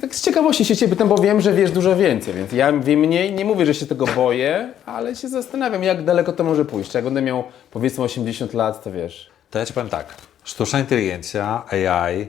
Tak z ciekawości się ciebie pytam, bo wiem, że wiesz dużo więcej, więc ja wiem mniej, nie mówię, że się tego boję, ale się zastanawiam, jak daleko to może pójść. Jak będę miał powiedzmy 80 lat, to wiesz. To ja Ci powiem tak. Sztuczna inteligencja, AI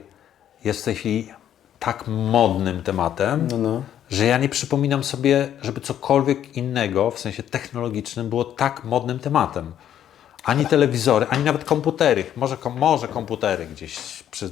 jest w tej chwili tak modnym tematem, No, no. że ja nie przypominam sobie, żeby cokolwiek innego, w sensie technologicznym, było tak modnym tematem. Ani telewizory, ani nawet komputery. Może, kom, może komputery gdzieś przy,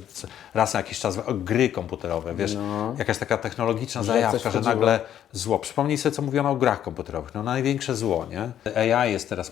raz na jakiś czas, gry komputerowe, wiesz, jakaś taka technologiczna No. Że zajawka, że nagle zło. Przypomnij sobie, co mówiono o grach komputerowych. No największe zło, nie? AI jest teraz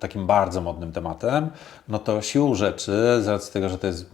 takim bardzo modnym tematem. No to siłą rzeczy, z racji tego, że to jest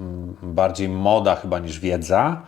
bardziej moda chyba niż wiedza,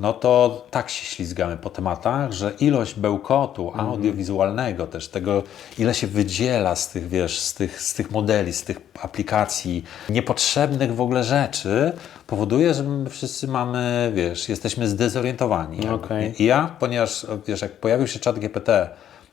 no to tak się ślizgamy po tematach, że ilość bełkotu Mhm. audiowizualnego, też tego, ile się wydziela z tych, wiesz, z tych, z tych modeli, z tych aplikacji, niepotrzebnych w ogóle rzeczy, powoduje, że my wszyscy mamy, wiesz, jesteśmy zdezorientowani. nie? I ja, ponieważ, wiesz, jak pojawił się czat GPT,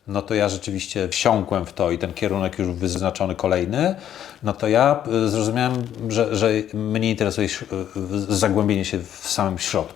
no to ja rzeczywiście wsiąkłem w to i ten kierunek już wyznaczony kolejny, no to ja y, zrozumiałem, że, że mnie interesuje y, y, zagłębienie się w samym środku.